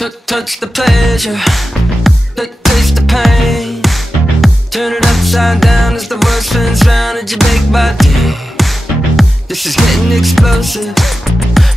Touch, the pleasure, taste the pain. Turn it upside down as the world spins round at your big body. This is getting explosive.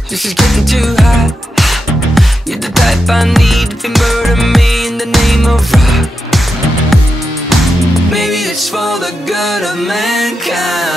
This is getting too hot. You're the type I need if you murder me in the name of rock. Maybe it's for the good of mankind.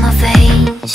My veins.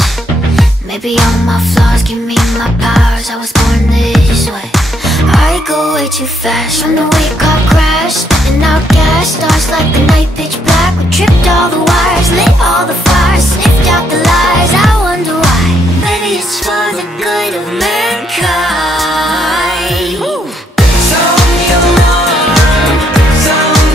Maybe all my flaws give me my powers. I was born this way. I go way too fast from the wake up crash. Spitting out gas,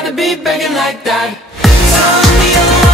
hard to be begging like that. Turn me along.